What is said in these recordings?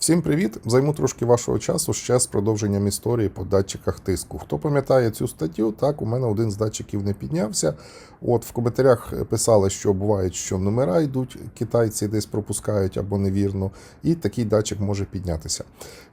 Всім привіт! Займу трошки вашого часу ще з продовженням історії по датчиках тиску. Хто пам'ятає цю статтю, так у мене один з датчиків не піднявся. От в коментарях писали, що буває, що номера йдуть, китайці десь пропускають або невірно, і такий датчик може піднятися.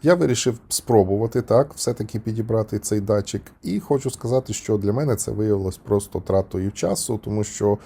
Я вирішив спробувати так, все-таки підібрати цей датчик, і хочу сказати, що для мене це виявилось просто тратою часу, тому що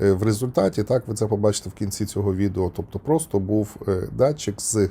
е, в результаті, так ви це побачите в кінці цього відео, тобто просто був е, датчик з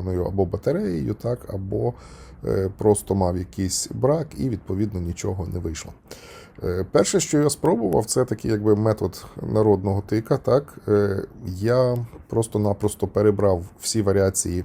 бракованою або батареєю, так, або е, просто мав якийсь брак, і відповідно нічого не вийшло. Е, Перше, що я спробував, це такий якби метод народного тика. Так, Е, я просто-напросто перебрав всі варіації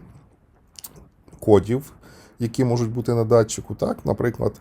кодів, які можуть бути на датчику. Так, наприклад,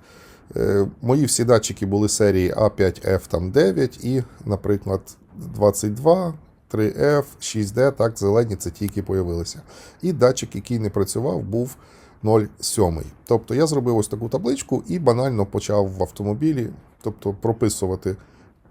мої всі датчики були серії A5F там 9 і, наприклад, 22. 3F, 6D, так, зелені це ті, які появилися. І датчик, який не працював, був 0,7. Тобто я зробив ось таку табличку і банально почав в автомобілі, тобто прописувати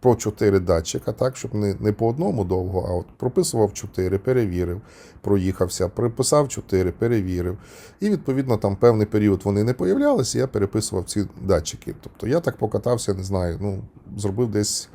про 4 датчика, так, щоб не, не по одному довго, а от прописував 4, перевірив, проїхався, приписав 4, перевірив. І відповідно там певний період вони не появлялися, я переписував ці датчики. Тобто я так покатався, не знаю, ну, зробив десь,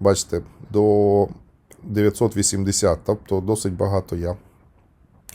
бачите, до 980, тобто досить багато я,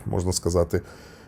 можна сказати,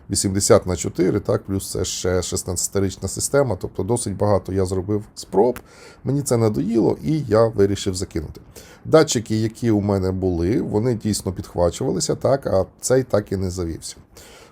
80 на 4, так, плюс це ще 16-річна система, тобто досить багато я зробив спроб. Мені це надоїло і я вирішив закинути. Датчики, які у мене були, вони дійсно підхвачувалися, так, а цей так і не завівся.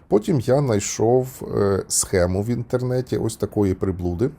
Потім я знайшов е, схему в інтернеті ось такої приблуди,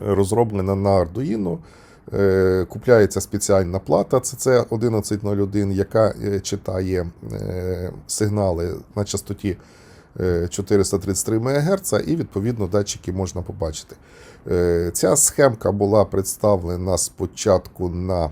розроблена на Arduino. Е, Купляється спеціальна плата CC 1101, яка е, читає е, сигнали на частоті е, 433 МГц, і відповідно датчики можна побачити. Ця схемка була представлена спочатку на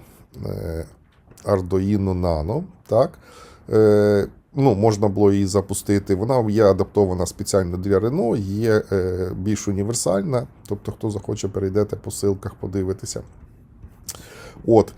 Arduino Nano. Так? Ну, можна було її запустити. Вона є адаптована спеціально для Renault, є більш універсальна. Тобто, хто захоче, перейдете по ссылках, подивитися. От.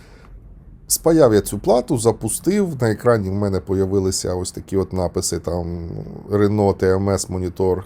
Спаяв я цю плату, запустив. На екрані в мене з'явилися ось такі от написи: там Renault TMS монітор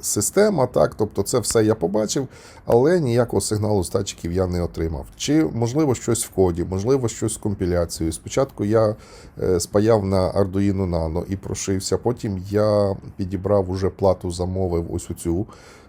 система. Так, тобто це все я побачив, але ніякого сигналу з датчиків я не отримав. Чи можливо щось в коді, можливо, щось з компіляцією. Спочатку я е, спаяв на Arduino Nano і прошився. Потім я підібрав уже плату, замовив ось оцю.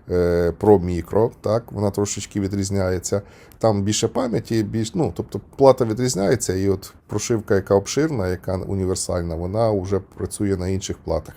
Е, Pro Micro, так, вона трошечки відрізняється. Там більше пам'яті, більш, ну, тобто плата відрізняється, і от прошивка, яка обширна, яка універсальна, вона вже працює на інших платах.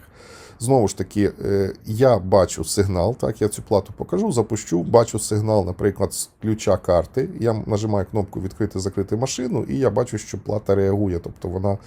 Знову ж таки, е, я бачу сигнал, так, я цю плату покажу, запущу, бачу сигнал, наприклад, з ключа карти. Я нажимаю кнопку відкрити, закрити машину, і я бачу, що плата реагує, тобто вона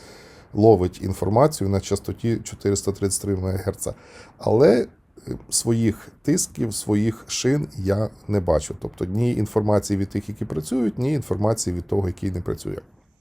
ловить інформацію на частоті 433 МГц. Але е, своїх тисків, своїх шин я не бачу. Тобто ні інформації від тих, які працюють, ні інформації від того, який не працює.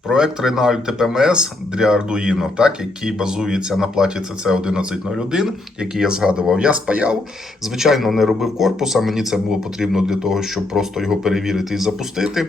Проект Renault TPMS для Arduino, так, який базується на платі CC1101, який я згадував, я спаяв. Звичайно, не робив корпуса. Мені це було потрібно для того, щоб просто його перевірити і запустити.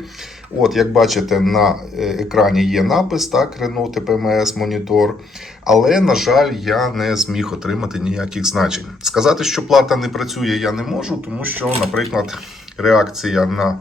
От, як бачите, на е, екрані є напис так, Renault TPMS монітор. Але, на жаль, я не зміг отримати ніяких значень. Сказати, що плата не працює, я не можу, тому що, наприклад, реакція на.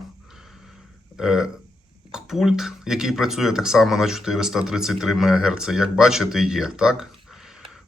Пульт, який працює так само на 433 МГц, як бачите, є. так?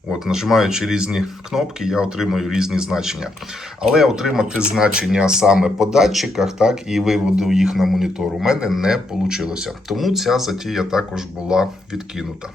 От, Нажимаючи різні кнопки, я отримую різні значення. Але отримати значення саме по датчиках так, і виводу їх на монітор у мене не вийшло. Тому ця затія також була відкинута.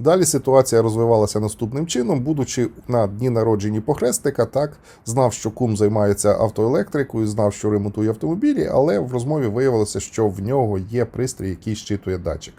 Далі ситуація розвивалася наступним чином, будучи на дні народженні похресника, так знав, що кум займається автоелектрикою, знав, що ремонтує автомобілі, але в розмові виявилося, що в нього є пристрій, який щитує датчик.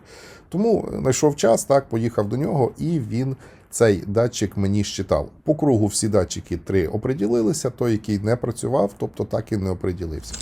Тому знайшов час, так поїхав до нього, і він цей датчик мені щитав. По кругу всі датчики три оприділилися. Той, який не працював, тобто так і не оприділився.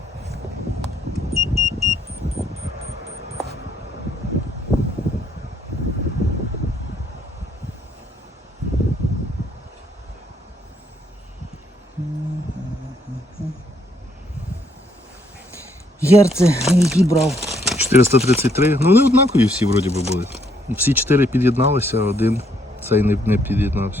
Герци, які брав. 433. Ну вони однакові всі вроді би були. Всі чотири під'єдналися, один цей не, не під'єднався.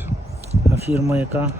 А фірма яка?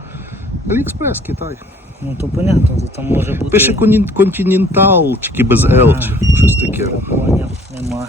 Аліекспрес, Китай. Ну то понятно, то там може бути. Пише Continental, тільки без L, чи щось таке. Нема.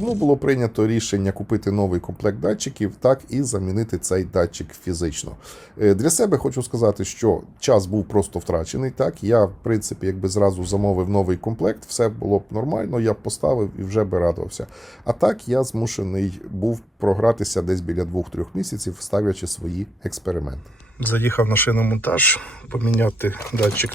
Тому було прийнято рішення купити новий комплект датчиків, так і замінити цей датчик фізично. Е, Для себе хочу сказати, що час був просто втрачений. Так я, в принципі, якби зразу замовив новий комплект, все було б нормально, я б поставив і вже би радувався. А так я змушений був програтися десь біля 2-3 місяців, ставлячи свої експерименти. Заїхав на шиномонтаж, поміняти датчик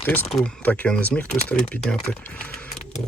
тиску. Так я не зміг той старий підняти.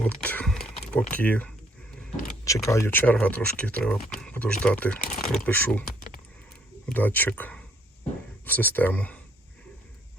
От, поки чекаю черга, трошки треба подождати, пропишу датчик в систему.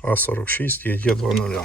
А46 є Е2.0.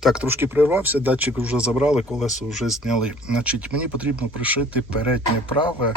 Так, трошки прервався, датчик вже забрали, колесо вже зняли. Значить, мені потрібно пришити переднє праве.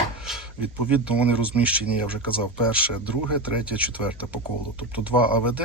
Відповідно, вони розміщені, я вже казав, перше, друге, третє, четверте по колу. Тобто два АВД.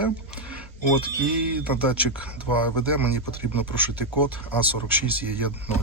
От, і на датчик 2 АВД мені потрібно прошити код А46 є 0.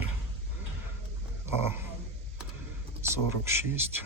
А46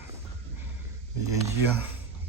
є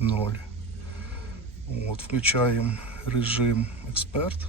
0. От, включаємо режим експерт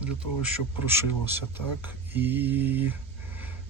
для того, щоб прошилося, так. І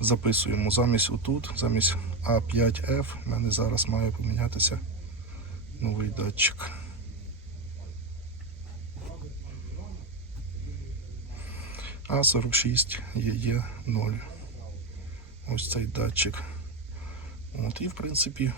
записуємо замість отут, замість А5F, в мене зараз має помінятися новий датчик. А46 є 0. Ось цей датчик. От, і в принципі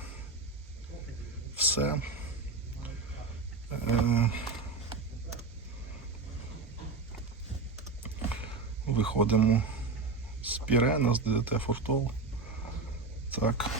все. Е, Виходимо з Пірена, з ДДТ Фортол. Так.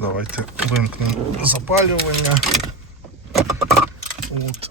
Давайте вимкнемо запалювання. От.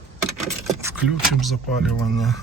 Включимо запалювання.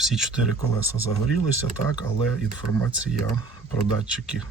Всі чотири колеса загорілися, так, але інформація про датчики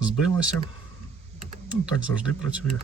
збилася. Ну, так завжди працює.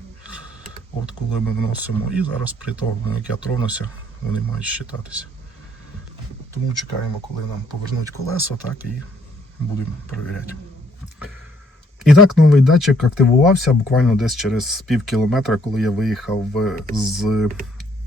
От коли ми вносимо. І зараз при тому, як я тронуся, вони мають щитатися. Тому чекаємо, коли нам повернуть колесо, так і будемо перевіряти. І так, новий датчик активувався буквально десь через пів кілометра, коли я виїхав з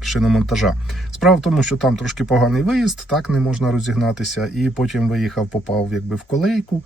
шиномонтажа. Справа в тому, що там трошки поганий виїзд, так не можна розігнатися, і потім виїхав, попав якби в колейку.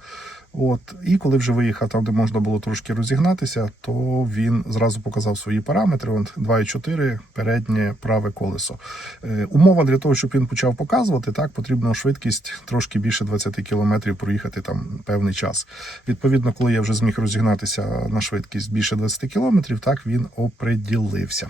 От, і коли вже виїхав там, де можна було трошки розігнатися, то він зразу показав свої параметри. От 2,4 переднє праве колесо. Е, умова для того, щоб він почав показувати, так потрібна швидкість трошки більше 20 км проїхати там певний час. Відповідно, коли я вже зміг розігнатися на швидкість більше 20 км, так він оприділився.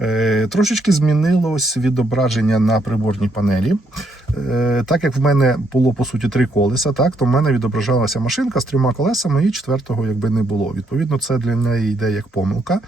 Е, трошечки змінилось відображення на приборній панелі. Е, так як в мене було по суті три колеса, так то в мене відображалася машинка з трьома колесами, і четвертого якби не було. Відповідно, це для неї йде як помилка.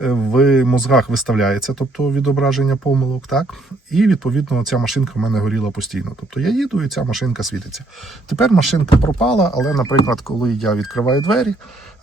Е, В мозгах виставляється, тобто відображення помилок, так і відповідно ця машинка в мене горіла постійно. Тобто я їду, і ця машинка світиться. Тепер машинка пропала, але, наприклад, коли я відкриваю двері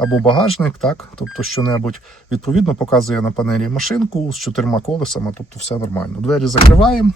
або багажник, так, тобто що-небудь, відповідно показує на панелі машинку з чотирма колесами, тобто все нормально. Двері закриваємо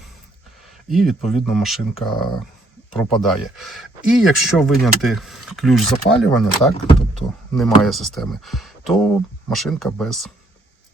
і відповідно машинка пропадає. І якщо виняти ключ запалювання, так, тобто немає системи, то машинка без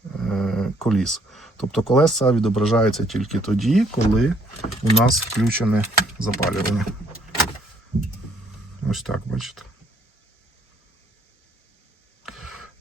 е, коліс. Тобто колеса відображаються тільки тоді, коли у нас включене запалювання. Ось так, бачите.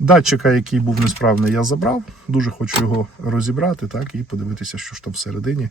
Датчика, який був несправний, я забрав. Дуже хочу його розібрати, так, і подивитися, що ж там всередині.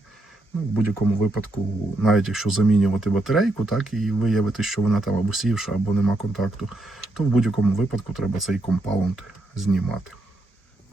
Ну, в будь-якому випадку, навіть якщо замінювати батарейку, так і виявити, що вона там або сівша, або нема контакту, то в будь-якому випадку треба цей компаунд знімати.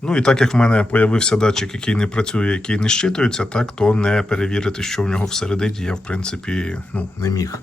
Ну і так як в мене появився датчик, який не працює, який не щитується, так то не перевірити, що в нього всередині, я в принципі ну, не міг.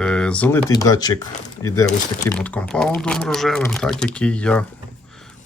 Е, залитий датчик іде ось таким от компаундом рожевим, так, який я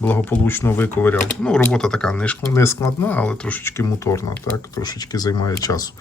благополучно виковиряв. Ну, робота така не складна, але трошечки муторна, так, трошечки займає часу.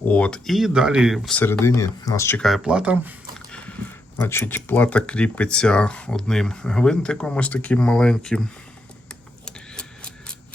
От, і далі всередині нас чекає плата. Значить, плата кріпиться одним гвинтиком, ось таким маленьким.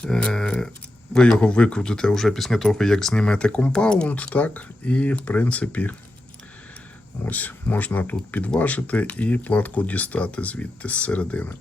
Е, Ви його викрутите вже після того, як знімете компаунд, так, і в принципі, ось можна тут підважити і платку дістати звідти з середини.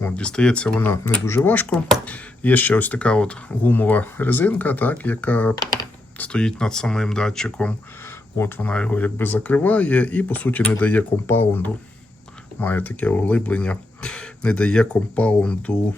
От, дістається вона не дуже важко. Є ще ось така от гумова резинка, так, яка стоїть над самим датчиком. От вона його якби закриває і, по суті, не дає компаунду. Має таке оглиблення, не дає компаунду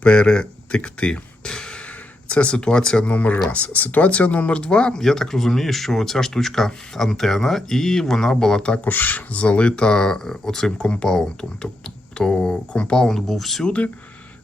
перетекти. Це ситуація номер раз. Ситуація номер два. Я так розумію, що ця штучка антена, і вона була також залита е, оцим компаундом. Тобто компаунд був всюди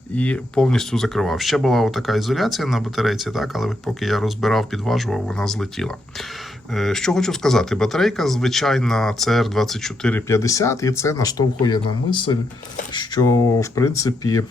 і повністю закривав. Ще була така ізоляція на батарейці, так, але поки я розбирав, підважував, вона злетіла. Е, Що хочу сказати, батарейка звичайна CR2450, і це наштовхує на мисль, що в принципі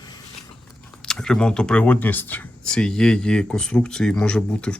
ремонтопригодність цієї конструкції може бути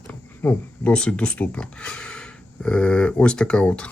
ну, досить доступна. Е, Ось така от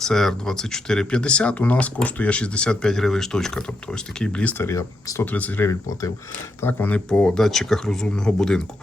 CR2450 у нас коштує 65 гривень штучка. Тобто ось такий блістер я 130 гривень платив. Так, вони по датчиках розумного будинку.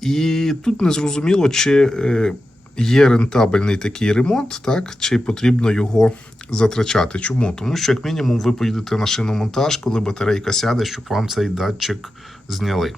І тут не зрозуміло, чи е, є рентабельний такий ремонт, так, чи потрібно його затрачати. Чому? Тому що, як мінімум, ви поїдете на шиномонтаж, коли батарейка сяде, щоб вам цей датчик зняли.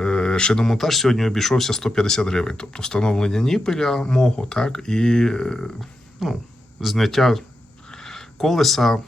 Е, Шиномонтаж сьогодні обійшовся 150 гривень, тобто встановлення ніпеля мого, так, і е, ну, зняття колеса,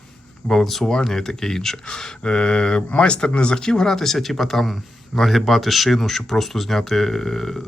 балансування і таке інше. Е, майстер не захотів гратися, типа там нагибати шину, щоб просто зняти е,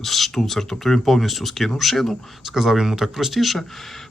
штуцер. Тобто він повністю скинув шину, сказав йому так простіше.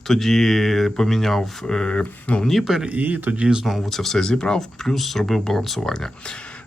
Тоді поміняв е, ну, ніпель і тоді знову це все зібрав, плюс зробив балансування.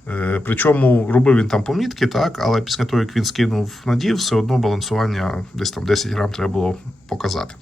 Е, Причому робив він там помітки, так, але після того, як він скинув надів, все одно балансування десь там 10 грам треба було показати.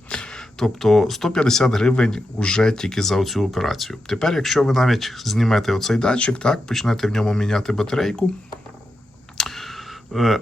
Тобто 150 гривень вже тільки за цю операцію. Тепер, якщо ви навіть знімете оцей датчик, так, почнете в ньому міняти батарейку,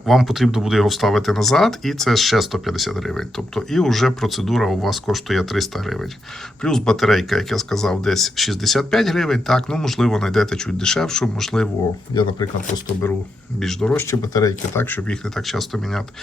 вам потрібно буде його вставити назад, і це ще 150 гривень. Тобто, і вже процедура у вас коштує 300 гривень. Плюс батарейка, як я сказав, десь 65 гривень. Так, ну можливо, знайдете чуть дешевшу. Можливо, я, наприклад, просто беру більш дорожчі батарейки, так, щоб їх не так часто міняти.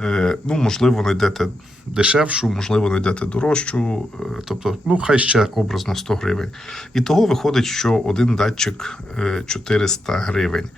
Е, Ну, можливо, знайдете дешевшу, можливо, знайдете дорожчу. Е, Тобто, ну, хай ще образно 100 гривень. І того виходить, що один датчик е, 400 гривень.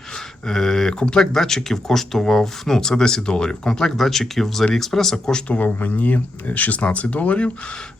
Е, Комплект датчиків коштував, ну, це 10 доларів. Комплект датчиків з Аліекспреса коштував мені 16 доларів.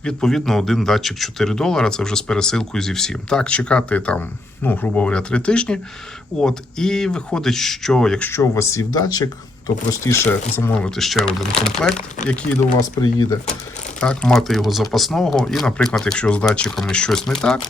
Відповідно, один датчик 4 долара. Це вже з пересилкою зі всім. Так, чекати там, ну, грубо говоря, 3 тижні. От, і виходить, що якщо у вас є датчик, то простіше замовити ще один комплект, який до вас приїде. Так, мати його запасного. І, наприклад, якщо з датчиками щось не так,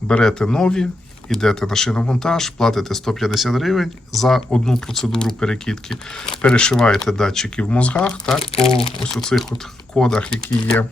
берете нові, йдете на шиномонтаж, платите 150 гривень за одну процедуру перекидки, перешиваєте датчики в мозгах, так, по ось оцих от кодах, які є.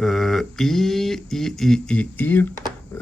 Е, І, і, і, і, і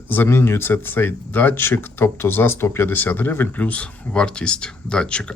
замінюється цей датчик, тобто за 150 гривень плюс вартість датчика.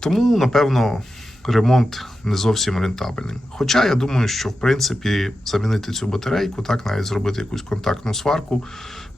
Тому, напевно, ремонт не зовсім рентабельним. Хоча я думаю, що в принципі замінити цю батарейку, так, навіть зробити якусь контактну сварку.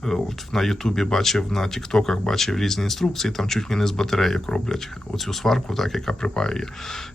Е, От на Ютубі бачив, на Тіктоках бачив різні інструкції, там чуть ли не з батарейок роблять оцю сварку, так, яка припаює.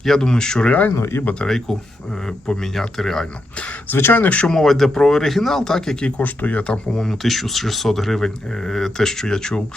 Я думаю, що реально і батарейку е, поміняти реально. Звичайно, якщо мова йде про оригінал, так, який коштує там, по-моєму, 1600 гривень, е, те, що я чув,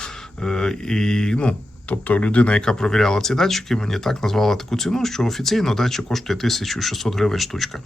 і ну. Тобто людина, яка провіряла ці датчики, мені так назвала таку ціну, що офіційно датчик коштує 1600 гривень штучка.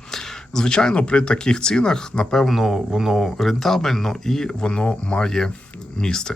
Звичайно, при таких цінах, напевно, воно рентабельно і воно має місце.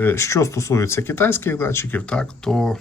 Е, Що стосується китайських датчиків, так, то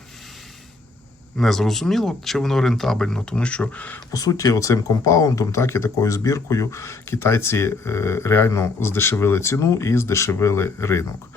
не зрозуміло, чи воно рентабельно, тому що, по суті, оцим компаундом, так і такою збіркою китайці е, реально здешевили ціну і здешевили ринок.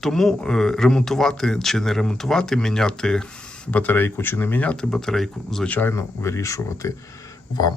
Тому е, ремонтувати чи не ремонтувати, міняти батарейку чи не міняти батарейку, звичайно, вирішувати вам.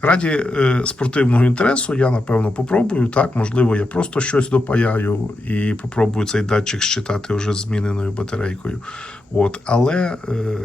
Раді е, спортивного інтересу я напевно попробую. Так, можливо, я просто щось допаяю і попробую цей датчик щитати вже зміненою батарейкою. От, але е,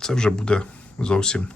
це вже буде зовсім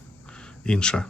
інша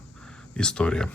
історія.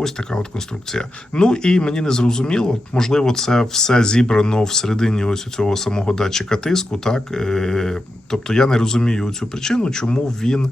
Ось така от конструкція. Ну і мені не зрозуміло, можливо, це все зібрано всередині ось цього самого датчика тиску. Так? Е, тобто я не розумію цю причину, чому він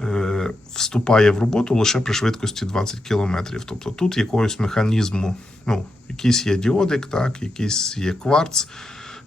е, вступає в роботу лише при швидкості 20 км. Тобто тут якогось механізму, ну, якийсь є діодик, так, якийсь є кварц.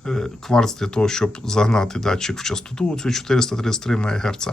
Е, Кварц для того, щоб загнати датчик в частоту цю 433 МГц.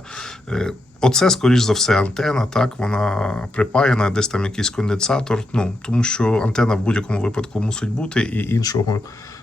Оце, скоріш за все, антена, так, вона припаяна, десь там якийсь конденсатор. Ну, тому що антена в будь-якому випадку мусить бути, і іншого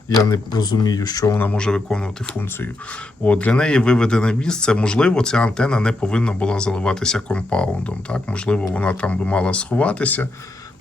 я не розумію, що вона може виконувати функцію. От, для неї виведене місце, можливо, ця антена не повинна була заливатися компаундом. Так? Можливо, вона там би мала сховатися.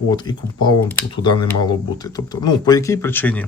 От, і компаунду туди не мало бути. Тобто, ну, по якій причині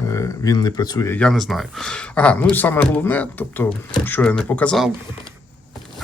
е, він не працює, я не знаю. Ага, ну і саме головне, тобто, що я не показав,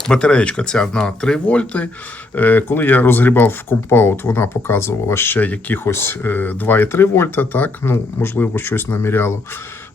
Батареєчка ця на 3 вольти. Е, Коли я розгрібав компаут, вона показувала ще якихось е, 2,3 вольта. Так, ну можливо, щось наміряло.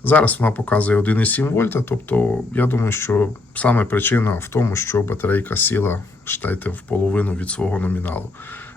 Зараз вона показує 1,7 вольта. Тобто, я думаю, що саме причина в тому, що батарейка сіла, считайте, в половину від свого номіналу.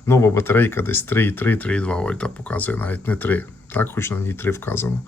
Нова батарейка десь 3,3-3,2 вольта показує, навіть не 3, так, хоч на ній 3 вказано.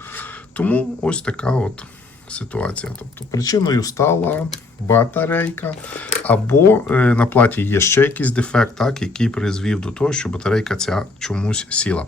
Тому ось така от ситуація. Тобто причиною стала батарейка, або е, на платі є ще якийсь дефект, так, який призвів до того, що батарейка ця чомусь сіла.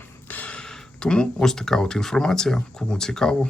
Тому ось така от інформація. Кому цікаво,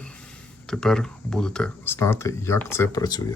тепер будете знати, як це працює.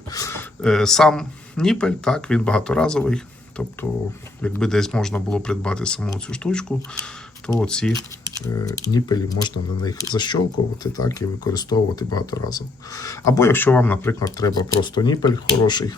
Е, Сам ніпель, так, він багаторазовий. Тобто, якби десь можна було придбати саму цю штучку, то ці ніпелі можна на них защолкувати так, і використовувати багато багаторазово. Або якщо вам, наприклад, треба просто ніпель хороший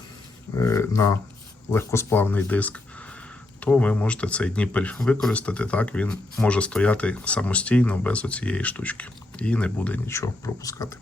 е, на легкосплавний диск, то ви можете цей ніпель використати. Так, він може стояти самостійно без оцієї штучки і не буде нічого пропускати.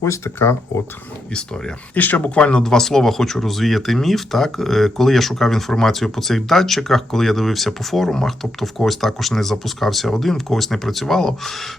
Ось така от історія. І ще буквально два слова хочу розвіяти міф. Так, Е, коли я шукав інформацію по цих датчиках, коли я дивився по форумах, тобто в когось також не запускався один, в когось не працювало,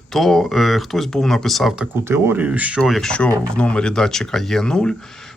то е, хтось був написав таку теорію, що якщо в номері датчика є 0,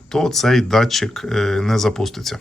то цей датчик е, не запуститься.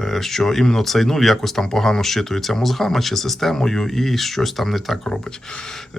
Е, Що іменно цей нуль якось там погано щитується мозгами чи системою і щось там не так робить.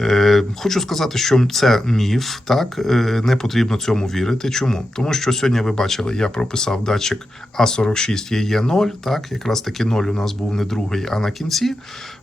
Е, Хочу сказати, що це міф, так е, не потрібно цьому вірити. Чому? Тому що сьогодні ви бачили, я прописав датчик А46 є 0, так, якраз таки 0 у нас був не другий, а на кінці.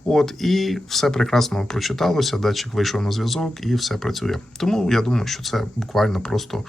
От, і все прекрасно прочиталося, датчик вийшов на зв'язок і все працює. Тому я думаю, що це буквально просто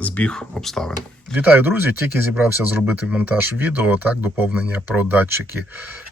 збіг обставин. Вітаю, друзі! Тільки зібрався зробити монтаж відео, так, доповнення про датчики.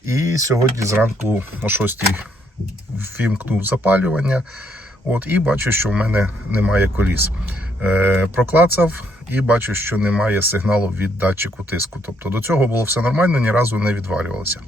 І сьогодні зранку о 6 вімкнув запалювання. От, і бачу, що в мене немає коліс. Е, проклацав і бачу, що немає сигналу від датчику тиску. Тобто до цього було все нормально, ні разу не відвалювалося.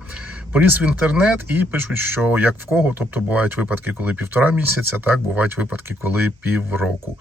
Поліз в інтернет і пишуть, що як в кого, тобто бувають випадки, коли півтора місяця, так бувають випадки, коли півроку.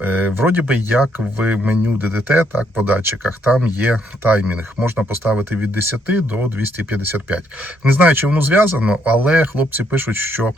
Е, Вроді би, як в меню ДДТ, так по датчиках, там є таймінг. Можна поставити від 10 до 255. Не знаю, чи воно зв'язано, але хлопці пишуть, що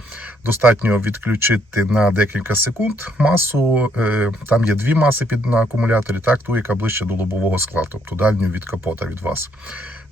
достатньо відключити на декілька секунд масу. Е, Там є дві маси під на акумуляторі, так ту, яка ближче до лобового скла, тобто дальню від капота від вас.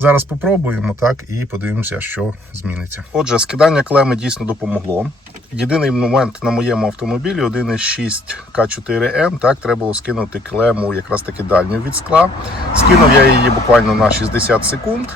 Зараз попробуємо так і подивимося, що зміниться. Отже, скидання клеми дійсно допомогло. Єдиний момент на моєму автомобілі 1.6 К4М. Так, треба було скинути клему якраз таки дальню від скла. Скинув я її буквально на 60 секунд.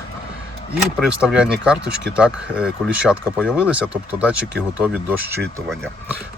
І при вставлянні карточки так е, коліщатка появилися, тобто датчики готові до щитування.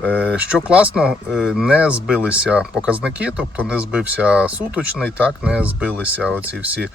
Е, Що класно, е, не збилися показники, тобто не збився суточний, так не збилися оці всі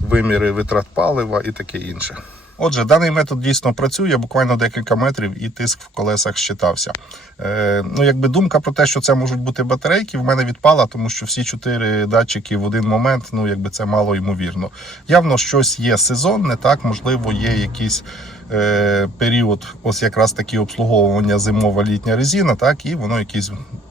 виміри витрат палива і таке інше. Отже, даний метод дійсно працює буквально декілька метрів, і тиск в колесах щитався. Е, ну, якби думка про те, що це можуть бути батарейки, в мене відпала, тому що всі чотири датчики в один момент, ну якби це мало ймовірно. Явно щось є сезонне, так можливо, є якийсь е, період, ось якраз такі обслуговування зимова літня резина, так і воно якийсь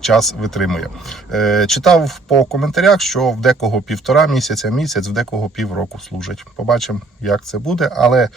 час витримує. Е, читав по коментарях, що в декого півтора місяця, місяць, в декого півроку служить. Побачимо, як це буде. Але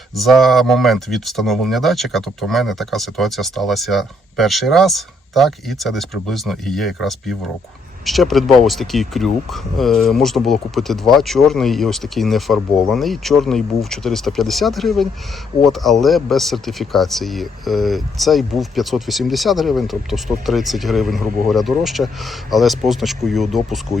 за момент від встановлення датчика, тобто в мене така ситуація сталася перший раз, так, і це десь приблизно і є якраз півроку. Ще придбав ось такий крюк. Е, можна було купити два: чорний і ось такий нефарбований. Чорний був 450 гривень, от, але без сертифікації. Е, цей був 580 гривень, тобто 130 гривень, грубо говоря, дорожче, але з позначкою допуску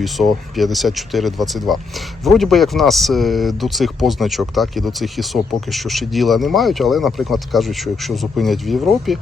ISO 5422. Вроді би, як в нас е, до цих позначок, так і до цих ISO поки що ще діла не мають, але, наприклад, кажуть, що якщо зупинять в Європі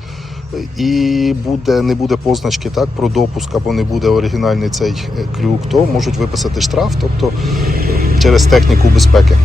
і буде, не буде позначки так, про допуск або не буде оригінальний цей е, крюк, то можуть виписати штраф, тобто е, через техніку безпеки.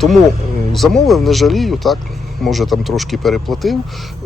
Тому е, замовив, не жалію, так. Може там трошки переплатив.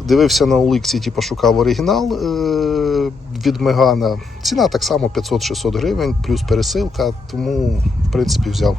Дивився на Оликсі, типу, шукав оригінал е- від Мегана. Ціна так само 500-600 гривень, плюс пересилка, тому в принципі взяв.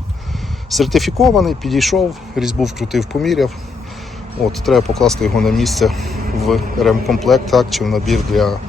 Сертифікований, підійшов, різьбу вкрутив, поміряв. От, треба покласти його на місце в ремкомплект, так, чи в набір, для,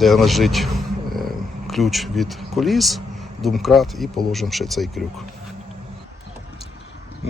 де лежить е, ключ від коліс, думкрат і положимо ще цей крюк.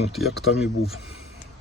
От, як там і був.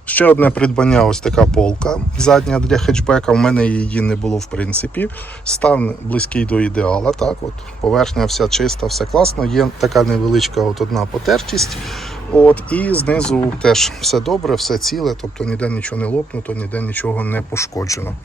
Ще одне придбання ось така полка задня для хетчбека. У мене її не було в принципі. Стан близький до ідеала. Так, от поверхня вся чиста, все класно. Є така невеличка от одна потертість. От, і знизу теж все добре, все ціле, тобто ніде нічого не лопнуто, ніде нічого не пошкоджено.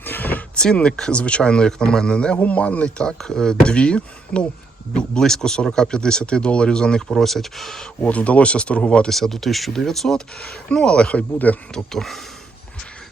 Цінник, звичайно, як на мене, не гуманний. Так, Е, дві, ну близько 40-50 доларів за них просять. От, вдалося сторгуватися до 1900, ну але хай буде. Тобто,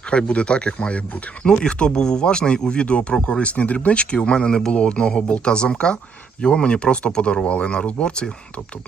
Хай буде так, як має бути. Ну і хто був уважний у відео про корисні дрібнички, у мене не було одного болта замка, його мені просто подарували на розборці. Тобто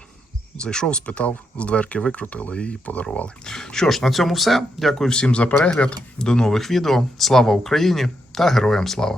зайшов, спитав, з дверки викрутили і подарували. Що ж, на цьому все. Дякую всім за перегляд. До нових відео. Слава Україні та героям слава!